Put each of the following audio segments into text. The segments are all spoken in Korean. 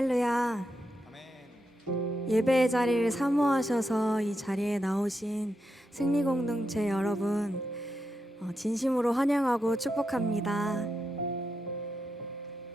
할렐루야. 예배의 자리를 사모하셔서 이 자리에 나오신 승리 공동체 여러분 어, 진심으로 환영하고 축복합니다.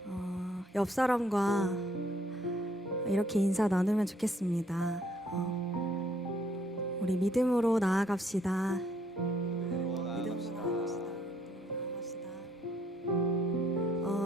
어, 옆 사람과 이렇게 인사 나누면 좋겠습니다. 어, 우리 믿음으로 나아갑시다.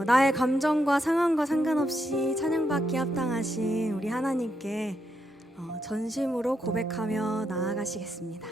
나의 감정과 상황과 상관없이 찬양받기 합당하신 우리 하나님께 어, 전심으로 고백하며 나아가시겠습니다.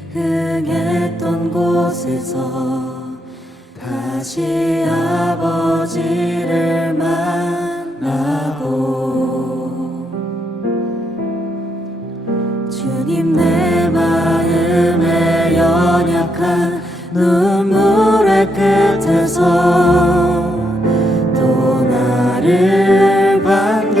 나를 반겨주시네.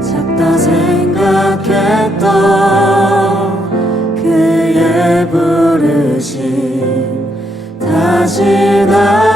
작다 생각했던 그의 부르심 다시 나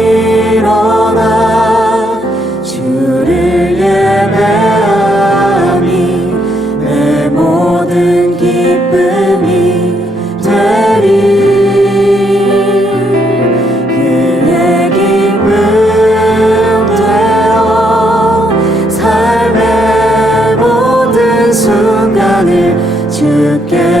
주께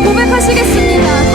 고백하시겠습니다.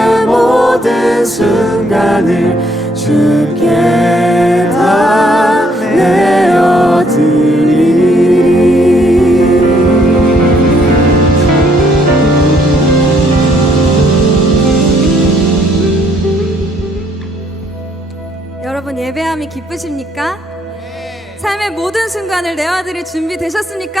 되셨습니까?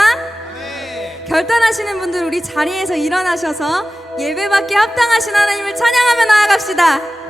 네. 결단하시는 분들 우리 자리에서 일어나셔서 예배받기 합당하신 하나님을 찬양하며 나아갑시다.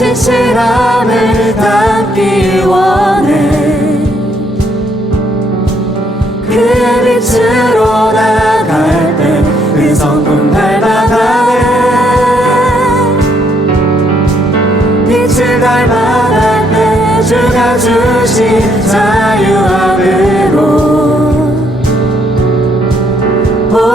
진실함을 담기 원해. 그 빛으로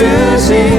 To see.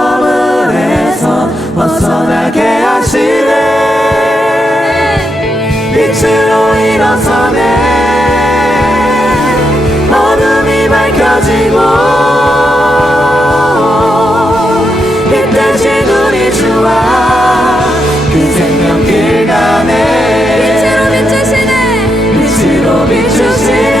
빛으로 비추시네.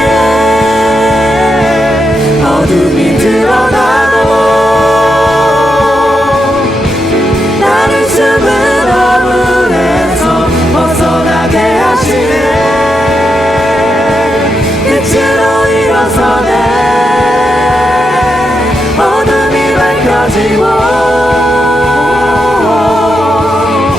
어둠이 들어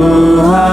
Oh.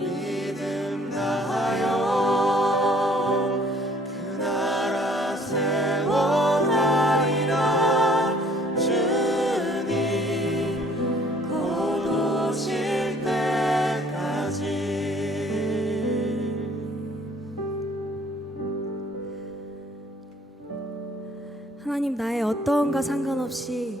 하나님 나의 어떠한가 상관없이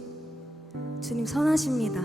주님 선하십니다.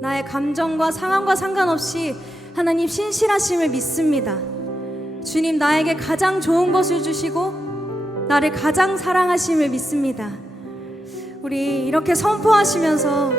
나의 감정과 상황과 상관없이 하나님 신실하심을 믿습니다. 주님 나에게 가장 좋은 것을 주시고 나를 가장 사랑하심을 믿습니다. 우리 이렇게 선포하시면서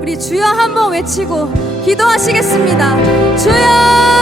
우리 주여 한번 외치고 기도하시겠습니다. 주여!